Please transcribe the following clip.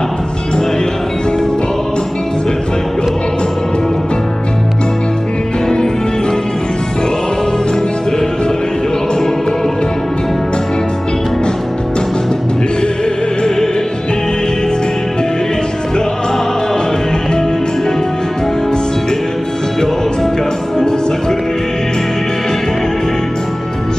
Yeah.